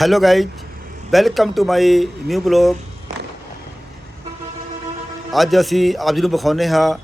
Hello guys welcome to my new blog ਅੱਜ ਅਸੀਂ ਆਪ ਜੀ ਨੂੰ ਵਿਖਾਉਂਦੇ ਹਾਂ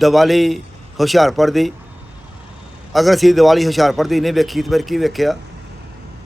ਦੀਵਾਲੀ ਹੁਸ਼ਿਆਰਪੁਰ ਦੀ। ਅਗਰ ਅਸੀਂ ਦੀਵਾਲੀ ਹੁਸ਼ਿਆਰਪੁਰ ਦੀ ਨਹੀਂ ਵੇਖੀ, ਤਾਂ ਫਿਰ ਕੀ ਵੇਖਿਆ?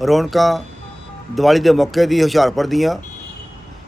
ਰੌਣਕਾਂ ਦੀਵਾਲੀ ਦੇ ਮੌਕੇ ਦੀ ਹੁਸ਼ਿਆਰਪੁਰ ਦੀਆਂ।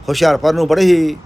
ਹੁਸ਼ਿਆਰਪੁਰ ਨੂੰ ਬੜੇ ਹੀ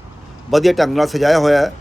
ਵਧੀਆ ਢੰਗ ਨਾਲ ਸਜਾਇਆ ਹੋਇਆ ਹੈ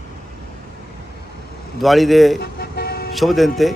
ਦੀਵਾਲੀ ਦੇ ਸ਼ੁਭ ਦਿਨ ਤੇ।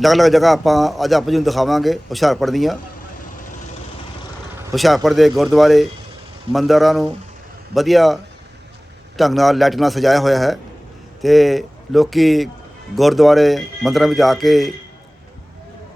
ਅਲੱਗ-ਅਲੱਗ ਜਗ੍ਹਾ ਆਪਾਂ ਅੱਜ ਆਪ ਜੀ ਨੂੰ ਦਿਖਾਵਾਂਗੇ ਹੁਸ਼ਿਆਰਪੁਰ ਦੀਆਂ। ਹੁਸ਼ਿਆਰਪੁਰ ਦੇ ਗੁਰਦੁਆਰੇ ਮੰਦਰਾਂ ਨੂੰ ਵਧੀਆ ਢੰਗ ਨਾਲ ਲਾਈਟ ਨਾਲ ਸਜਾਇਆ ਹੋਇਆ ਹੈ ਤੇ ਲੋਕੀ ਗੁਰਦੁਆਰੇ ਮੰਦਰਾਂ ਵਿੱਚ ਆ ਕੇ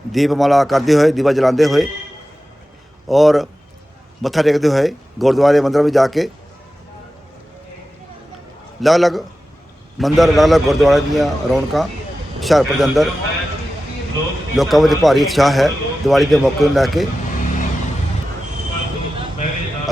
ਦੀਪਮਾਲਾ ਕਰਦੇ ਹੋਏ, ਦੀਵਾ ਜਲਾਉਂਦੇ ਹੋਏ ਔਰ ਮੱਥਾ ਟੇਕਦੇ ਹੋਏ ਗੁਰਦੁਆਰੇ ਮੰਦਰਾਂ ਵਿੱਚ ਜਾ ਕੇ ਅਲੱਗ-ਅਲੱਗ ਮੰਦਰ ਅਲੱਗ-ਅਲੱਗ ਗੁਰਦੁਆਰੇ ਦੀਆਂ ਰੌਣਕਾਂ ਹੁਸ਼ਿਆਰਪੁਰ ਦੇ ਅੰਦਰ ਲੋਕਾਂ ਵਿੱਚ ਭਾਰੀ ਉਤਸ਼ਾਹ ਹੈ। ਦੀਵਾਲੀ ਦੇ ਮੌਕੇ ਨੂੰ ਲੈ ਕੇ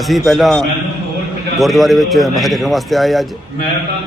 ਅਸੀਂ ਪਹਿਲਾਂ ਗੁਰਦੁਆਰੇ ਵਿੱਚ ਮੱਥਾ ਟੇਕਣ ਵਾਸਤੇ ਆਏ ਅੱਜ। ਮਹਿਰਬਾਨ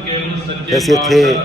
ਅਸੀਂ ਇੱਥੇ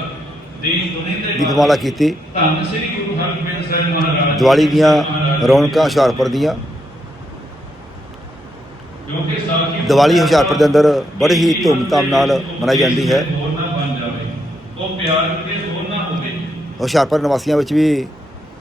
ਦੀਪਮਾਲਾ ਕੀਤੀ। ਧੰਨ ਦੀਵਾਲੀ ਦੀਆਂ ਰੌਣਕਾਂ ਹੁਸ਼ਿਆਰਪੁਰ ਦੀਆਂ। ਦੀਵਾਲੀ ਹੁਸ਼ਿਆਰਪੁਰ ਦੇ ਅੰਦਰ ਬੜੀ ਹੀ ਧੂਮਧਾਮ ਨਾਲ ਮਨਾਈ ਜਾਂਦੀ ਹੈ। ਹੁਸ਼ਿਆਰਪੁਰ ਨਿਵਾਸੀਆਂ ਵਿੱਚ ਵੀ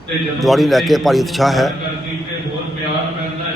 ਤੇ ਦੀਵਾਲੀ ਲੈ ਕੇ ਭਾਰੀ ਉਤਸ਼ਾਹ ਹੈ। ਕਰਕੇ ਤੇ ਹੋਰ ਪਿਆਰ ਕਰਨਾ ਹੈ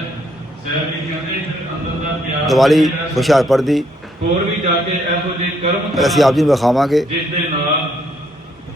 ਸਾਹਿਬ ਜੀ ਕਹਿੰਦੇ ਫਿਰ ਅੰਦਰ ਦਾ ਪਿਆਰ ਦੀਵਾਲੀ ਹੁਸ਼ਿਆਰਪੁਰ ਦੀ। ਹੋਰ ਵੀ ਜਾ ਕੇ ਇਹੋ ਜਿਹੇ ਕਰਮ ਅਸੀਂ ਆਪ ਜੀ ਨੂੰ ਵਿਖਾਵਾਂਗੇ। ਜਿਸ ਦੇ ਨਾਲ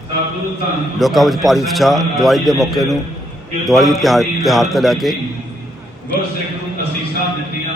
ਸਤਿਗੁਰੂ ਧੰਨ ਲੋਕਾਂ ਵਿੱਚ ਭਾਰੀ ਉਤਸ਼ਾਹ ਦੀਵਾਲੀ ਦੇ ਮੌਕੇ ਨੂੰ ਦੀਵਾਲੀ ਦੇ ਤਿਉਹਾਰ ਤਿਉਹਾਰ ਤੇ ਲੈ ਕੇ ਗੁਰਸਿੱਖ ਨੂੰ ਅਸੀਸਾਂ ਦਿੱਤੀਆਂ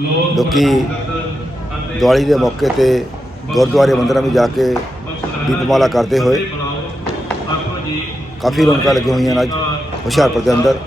ਲੋਕ ਲੋਕੀ ਦੀਵਾਲੀ ਦੇ ਮੌਕੇ ਤੇ ਗੁਰਦੁਆਰੇ ਮੰਦਰਾਂ ਵਿੱਚ ਜਾ ਕੇ ਦੀਪਮਾਲਾ ਕਰਦੇ ਹੋਏ ਕਾਫੀ ਰੌਣਕਾਂ ਲੱਗੀਆਂ ਹੋਈਆਂ ਨੇ ਅੱਜ ਹੁਸ਼ਿਆਰਪੁਰ ਦੇ ਅੰਦਰ।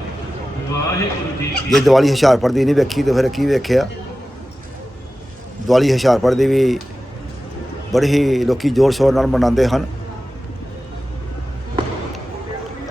ਜੇ ਦੀਵਾਲੀ ਹੁਸ਼ਿਆਰਪੁਰ ਦੀ ਨਹੀਂ ਵੇਖੀ ਤਾਂ ਫਿਰ ਕੀ ਵੇਖਿਆ? ਦੀਵਾਲੀ ਹੁਸ਼ਿਆਰਪੁਰ ਦੀ ਵੀ ਬੜੇ ਹੀ ਲੋਕੀ ਜ਼ੋਰ ਸ਼ੋਰ ਨਾਲ ਮਨਾਉਂਦੇ ਹਨ।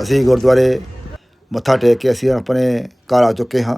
ਅਸੀਂ ਗੁਰਦੁਆਰੇ ਮੱਥਾ ਟੇਕ ਕੇ ਅਸੀਂ ਆਪਣੇ ਘਰ ਆ ਚੁੱਕੇ ਹਾਂ।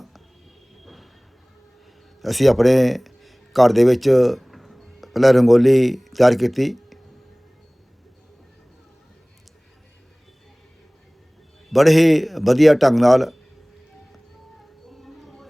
ਅਸੀਂ ਆਪਣੇ ਘਰ ਦੇ ਵਿੱਚ ਪਹਿਲਾਂ ਰੰਗੋਲੀ ਤਿਆਰ ਕੀਤੀ। ਬੜੇ ਹੀ ਵਧੀਆ ਢੰਗ ਨਾਲ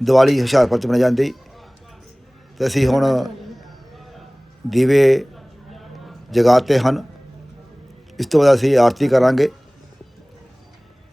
ਦੀਵਾਲੀ ਹੁਸ਼ਿਆਰਪੁਰ ਚ ਮਨਾਈ ਜਾਂਦੀ। ਤੇ ਅਸੀਂ ਹੁਣ ਦੀਵੇ ਜਗਾਤੇ ਹਨ। ਇਸ ਤੋਂ ਬਾਅਦ ਅਸੀਂ ਆਰਤੀ ਕਰਾਂਗੇ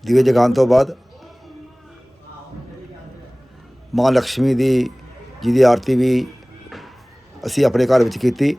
ਦੀਵੇ ਜਗਾਉਣ ਤੋਂ ਬਾਅਦ। ਮਾਂ ਲక్ష్ਮੀ ਦੀ ਜੀ ਦੀ ਆਰਤੀ ਵੀ ਅਸੀਂ ਆਪਣੇ ਘਰ ਵਿੱਚ ਕੀਤੀ।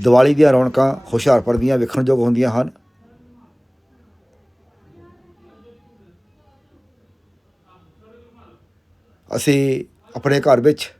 ਦੀਵਾਲੀ ਦੀਆਂ ਰੌਣਕਾਂ ਹੁਸ਼ਿਆਰਪੁਰ ਦੀਆਂ ਵੇਖਣਯੋਗ ਹੁੰਦੀਆਂ ਹਨ। ਅਸੀਂ ਆਪਣੇ ਘਰ ਵਿੱਚ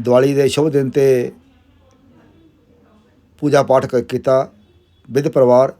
ਦੀਵਾਲੀ ਦੇ ਸ਼ੁਭ ਦਿਨ ਤੇ ਪੂਜਾ ਪਾਠ ਕ- ਕੀਤਾ ਵਿਦ ਪਰਿਵਾਰ।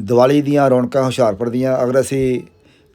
ਦੀਵਾਲੀ ਦੀਆਂ ਰੌਣਕਾਂ ਹੁਸ਼ਿਆਰਪੁਰ ਦੀਆਂ, ਅਗਰ ਅਸੀਂ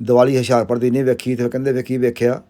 ਦੀਵਾਲੀ ਹੁਸ਼ਿਆਰਪੁਰ ਦੀ ਨਹੀਂ ਵੇਖੀ ਤਾਂ ਕਹਿੰਦੇ ਵੇ ਕੀ ਵੇਖਿਆ।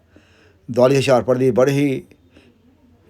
ਦੀਵਾਲੀ ਹੁਸ਼ਿਆਰਪੁਰ ਦੀ ਬੜੀ ਹੀ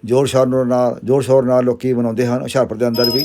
ਜ਼ੋਰ ਸ਼ੋਰ ਨਾਲ ਜ਼ੋਰ ਸ਼ੋਰ ਨਾਲ ਲੋਕੀ ਮਨਾਉਂਦੇ ਹਨ, ਹੁਸ਼ਿਆਰਪੁਰ ਦੇ ਅੰਦਰ ਵੀ।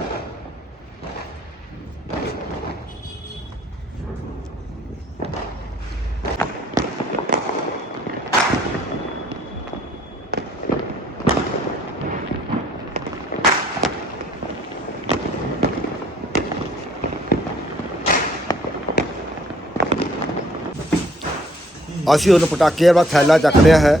ਅਸੀਂ ਹੁਣ ਪਟਾਕੇ ਵਾਲਾ ਥੈਲਾ ਚੱਕ ਲਿਆ ਹੈ।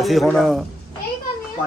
ਅਸੀਂ ਹੁਣ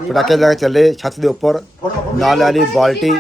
ਪਟਾਕੇ ਲੈ ਕੇ ਚੱਲੇ ਛੱਤ ਦੇ ਉੱਪਰ। ਨਾਲ ਲੈ ਲਈ ਬਾਲਟੀ।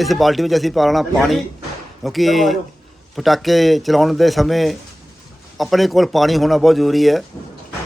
ਇਸ ਬਾਲਟੀ ਵਿੱਚ ਅਸੀਂ ਪਾ ਲੈਣਾ ਪਾਣੀ ਕਿਉਂਕਿ ਪਟਾਕੇ ਚਲਾਉਣ ਦੇ ਸਮੇਂ ਆਪਣੇ ਕੋਲ ਪਾਣੀ ਹੋਣਾ ਬਹੁਤ ਜ਼ਰੂਰੀ ਹੈ।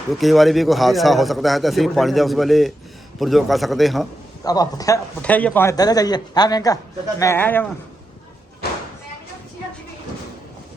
ਕਿਉਂਕਿ ਕਈ ਵਾਰੀ ਵੀ ਕੋਈ ਹਾਦਸਾ ਹੋ ਸਕਦਾ ਹੈ ਤਾਂ ਅਸੀਂ ਪਾਣੀ ਦਾ ਉਸ ਵੇਲੇ ਪ੍ਰਯੋਗ ਕਰ ਸਕਦੇ ਹਾਂ। ਆਪਾਂ ਪੁੱਠਿਆ ਪੁੱਠਿਆ ਹੀ ਆਪਾਂ ਇੱਧਰ ਜਾਈਏ। ਹੈ ਮਹਿੰਗਾ? ਮੈਂ ਆ ਜਾਵਾਂ।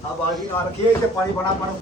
ਆ ਬਾਲਟੀ ਨਾਲ ਰੱਖੀਏ ਤੇ ਪਾਣੀ ਬਣਾ ਪਾਣ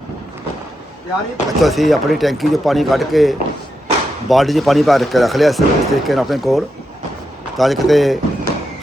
ਅੱਛਾ, ਅਸੀਂ ਆਪਣੀ ਟੈਂਕੀ 'ਚੋਂ ਪਾਣੀ ਕੱਢ ਕੇ ਬਾਲਟੀ 'ਚ ਪਾਣੀ ਭਰ ਕੇ ਰੱਖ ਲਿਆ ਇਸ ਇਸ ਤਰੀਕੇ ਨਾਲ ਆਪਣੇ ਕੋਲ। ਤਾਂ ਕਿ ਕਿਤੇ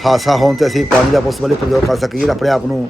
ਹਾਦਸਾ ਹੋਣ ਤੇ ਅਸੀਂ ਪਾਣੀ ਦਾ ਪੋਸੀਬਲ ਪ੍ਰਯੋਗ ਕਰ ਸਕੀਏ, ਆਪਣੇ ਆਪ ਨੂੰ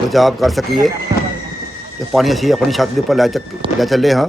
ਬਚਾਅ ਕਰ ਸਕੀਏ। ਤੇ ਪਾਣੀ ਅਸੀਂ ਆਪਣੀ ਛੱਤ ਦੇ ਉੱਪਰ ਲੈ ਚੱਕ, ਲੈ ਚੱਲੇ ਹਾਂ।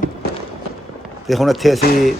ਤੇ ਹੁਣ ਇੱਥੇ ਅਸੀਂ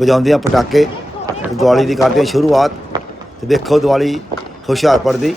ਵਜਾਉਂਦੇ ਹਾਂ ਪਟਾਕੇ। ਦੀਵਾਲੀ ਦੀ ਕਰਦੇ ਹਾਂ ਸ਼ੁਰੂਆਤ। ਤੇ ਦੇਖੋ ਦੀਵਾਲੀ ਹੁਸ਼ਿਆਰਪੁਰ ਦੀ।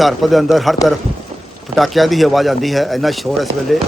ਹੁਸ਼ਿਆਰਪੁਰ ਦੇ ਅੰਦਰ ਹਰ ਤਰਫ ਪਟਾਕਿਆਂ ਦੀ ਆਵਾਜ਼ ਆਉਂਦੀ ਹੈ, ਇੰਨਾ ਸ਼ੋਰ ਇਸ ਵੇਲੇ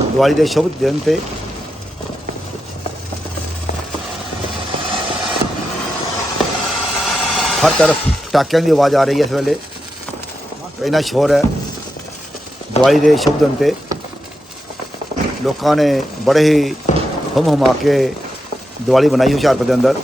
ਦੀਵਾਲੀ ਦੇ ਸ਼ੁਭ ਦਿਨ ਤੇ। ਹਰ ਤਰਫ ਪਟਾਕਿਆਂ ਦੀ ਆਵਾਜ਼ ਆ ਰਹੀ ਹੈ ਇਸ ਵੇਲੇ, ਇੰਨਾ ਸ਼ੋਰ ਹੈ ਦੀਵਾਲੀ ਦੇ ਸ਼ੁਭ ਦਿਨ ਤੇ। ਲੋਕਾਂ ਨੇ ਬੜੇ ਹੀ ਹਮ ਹਮਾ ਕੇ ਦੀਵਾਲੀ ਬਣਾਈ ਹੁਸ਼ਿਆਰਪੁਰ ਦੇ ਅੰਦਰ।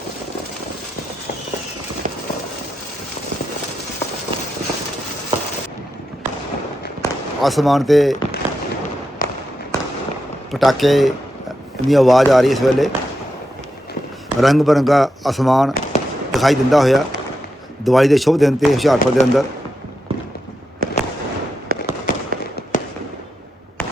ਆਸਮਾਨ ਤੇ ਪਟਾਕੇ ਦੀ ਆਵਾਜ਼ ਆ ਰਹੀ ਇਸ ਵੇਲੇ। ਰੰਗ ਬਰੰਗਾ ਆਸਮਾਨ ਦਿਖਾਈ ਦਿੰਦਾ ਹੋਇਆ। ਦੀਵਾਲੀ ਦੇ ਸ਼ੁਭ ਦਿਨ ਤੇ ਹੁਸ਼ਿਆਰਪੁਰ ਦੇ ਅੰਦਰ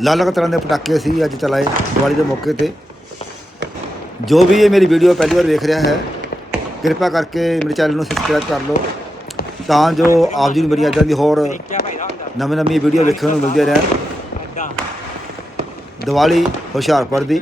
ਅਲੱਗ-ਅਲੱਗ ਤਰ੍ਹਾਂ ਦੇ ਪਟਾਕੇ ਅਸੀਂ ਅੱਜ ਚਲਾਏ ਦੀਵਾਲੀ ਦੇ ਮੌਕੇ ਤੇ। ਜੋ ਵੀ ਇਹ ਮੇਰੀ ਵੀਡੀਓ ਪਹਿਲੀ ਵਾਰ ਵੇਖ ਰਿਹਾ ਹੈ ਕਿਰਪਾ ਕਰਕੇ ਮੇਰੇ ਚੈਨਲ ਨੂੰ ਸਬਸਕ੍ਰਾਈਬ ਕਰ ਲਓ। ਤਾਂ ਜੋ ਆਪ ਜੀ ਨੂੰ ਮੇਰੀਆਂ ਇੱਦਾਂ ਦੀ ਹੋਰ ਨਵੀਂ ਨਵੀਂ ਵੀਡੀਓ ਵੇਖਣ ਨੂੰ ਮਿਲਦੀਆਂ ਰਹਿਣ। ਦੀਵਾਲੀ ਹੁਸ਼ਿਆਰਪੁਰ ਦੀ।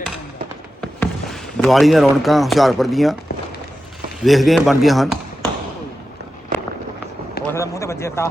ਦੀਵਾਲੀ ਦੀਆਂ ਰੌਣਕਾਂ ਹੁਸ਼ਿਆਰਪੁਰ ਦੀਆਂ ਵੇਖਦੀਆਂ ਹੀ ਬਣਦੀਆਂ ਹਨ। ਉਸ ਦਾ ਮੂੰਹ ਤੇ ਵੱਜੇ ਫਟਾ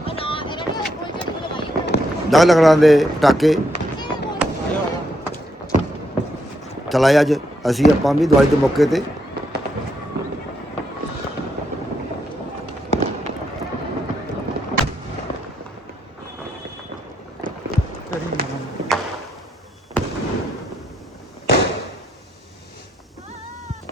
ਅਲੱਗ-ਅਲੱਗ ਤਰ੍ਹਾਂ ਦੇ ਪਟਾਕੇ ਚਲਾਇਆ ਅੱਜ। ਅਸੀਂ ਆਪਾਂ ਵੀ ਦਿਵਾਲੀ ਦੇ ਮੌਕੇ ਤੇ।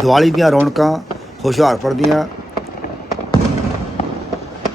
ਦੀਵਾਲੀ ਦੀਆਂ ਰੌਣਕਾਂ ਹੁਸ਼ਿਆਰਪੁਰ ਦੀਆਂ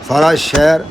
ਸਾਰਾ ਸ਼ਹਿਰ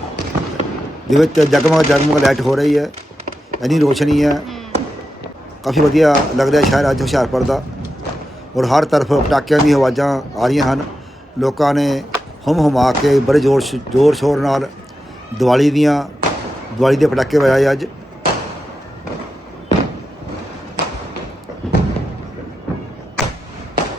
ਦੇ ਵਿੱਚ ਜਗਮਗ ਜਗਮਗ ਲਾਈਟ ਹੋ ਰਹੀ ਹੈ। ਇੰਨੀ ਰੋਸ਼ਨੀ ਹੈ। ਕਾਫੀ ਵਧੀਆ ਲੱਗ ਰਿਹਾ ਸ਼ਹਿਰ ਅੱਜ ਹੁਸ਼ਿਆਰਪੁਰ ਦਾ। ਔਰ ਹਰ ਤਰਫ ਪਟਾਕਿਆਂ ਦੀ ਆਵਾਜ਼ਾਂ ਆ ਰਹੀਆਂ ਹਨ। ਲੋਕਾਂ ਨੇ ਹਮ ਹਮਾ ਕੇ ਬੜੇ ਜ਼ੋਰ ਸ਼- ਜ਼ੋਰ ਸ਼ੋਰ ਨਾਲ ਦੀਵਾਲੀ ਦੀਆਂ, ਦੀਵਾਲੀ ਦੇ ਪਟਾਕੇ ਵਜਾਏ ਅੱਜ।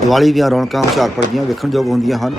ਦੀਵਾਲੀ ਦੀਆਂ ਰੌਣਕਾਂ ਹੁਸ਼ਿਆਰਪੁਰ ਦੀਆਂ ਵੇਖਣ ਯੋਗ ਹੁੰਦੀਆਂ ਹਨ।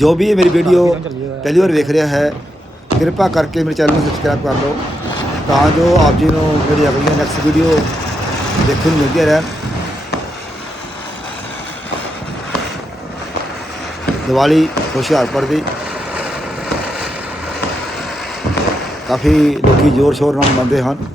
ਜੋ ਵੀ ਇਹ ਮੇਰੀ ਵੀਡੀਓ ਪਹਿਲੀ ਵਾਰ ਵੇਖ ਰਿਹਾ ਹੈ ਕਿਰਪਾ ਕਰਕੇ ਮੇਰੇ ਚੈਨਲ ਨੂੰ ਸਬਸਕ੍ਰਾਈਬ ਕਰ ਲਓ ਤਾਂ ਜੋ ਆਪ ਜੀ ਨੂੰ ਮੇਰੀ ਅਗਲੀਆਂ ਨੈਕਸਟ ਵੀਡੀਓ ਦੇਖਣ ਨੂੰ ਮਿਲਦੀਆਂ ਰਹਿਣ। ਦੀਵਾਲੀ ਹੁਸ਼ਿਆਰਪੁਰ ਦੀ। ਕਾਫੀ ਲੋਕੀ ਜ਼ੋਰ ਸ਼ੋਰ ਨਾਲ ਮਨਾਉਂਦੇ ਹਨ।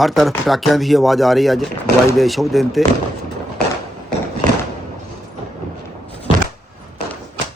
ਹਰ ਤਰਫ ਪਟਾਕਿਆਂ ਦੀ ਆਵਾਜ਼ ਆ ਰਹੀ ਹੈ ਅੱਜ ਦੀਵਾਲੀ ਦੇ ਸ਼ੁਭ ਦਿਨ ਤੇ।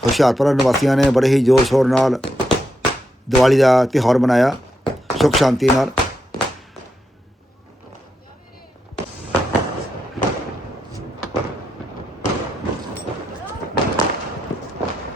ਹੁਸ਼ਿਆਰਪੁਰ ਨਿਵਾਸੀਆਂ ਨੇ ਬੜੇ ਹੀ ਜ਼ੋਰ ਸ਼ੋਰ ਨਾਲ ਦੀਵਾਲੀ ਦਾ ਤਿਉਹਾਰ ਮਨਾਇਆ। ਸੁਖ ਸ਼ਾਂਤੀ ਨਾਲ।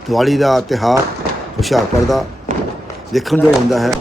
ਦੀਵਾਲੀ ਦਾ ਤਿਉਹਾਰ ਹੁਸ਼ਿਆਰਪੁਰ ਦਾ ਦੇਖਣ ਜੋ ਹੁੰਦਾ ਹੈ।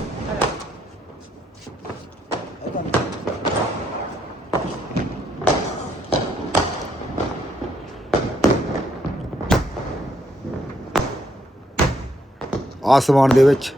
ਆਸਮਾਨ ਦੇ ਵਿੱਚ।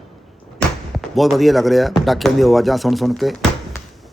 ਬਹੁਤ ਵਧੀਆ ਲੱਗ ਰਿਹਾ। ਪਟਾਕਿਆਂ ਦੀ ਆਵਾਜ਼ਾਂ ਸੁਣ ਸੁਣ ਕੇ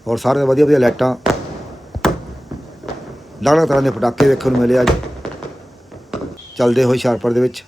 ਔਰ ਸਾਰੇ ਵਧੀਆ ਵਧੀਆ ਲਾਈਟਾਂ। ਅਲੱਗ-ਅਲੱਗ ਤਰ੍ਹਾਂ ਦੇ ਪਟਾਕੇ ਵੇਖਣ ਨੂੰ ਮਿਲੇ ਅੱਜ। ਚੱਲਦੇ ਹੋਏ ਹੁਸ਼ਿਆਰਪੁਰ ਦੇ ਵਿੱਚ।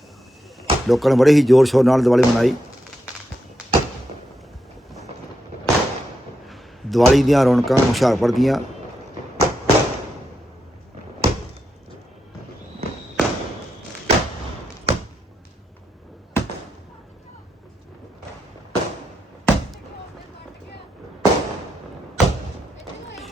ਲੋਕਾਂ ਨੇ ਬੜੇ ਹੀ ਜ਼ੋਰ ਸ਼ੋਰ ਨਾਲ ਦੀਵਾਲੀ ਮਨਾਈ। ਦੀਵਾਲੀ ਦੀਆਂ ਰੌਣਕਾਂ ਹੁਸ਼ਿਆਰਪੁਰ ਦੀਆਂ।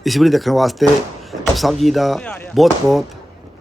ਇਸ ਵੀਡੀਓ ਦੇਖਣ ਵਾਸਤੇ ਆਪ ਸਭ ਜੀ ਦਾ ਬਹੁਤ ਬਹੁਤ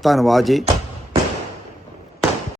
ਧੰਨਵਾਦ ਜੀ।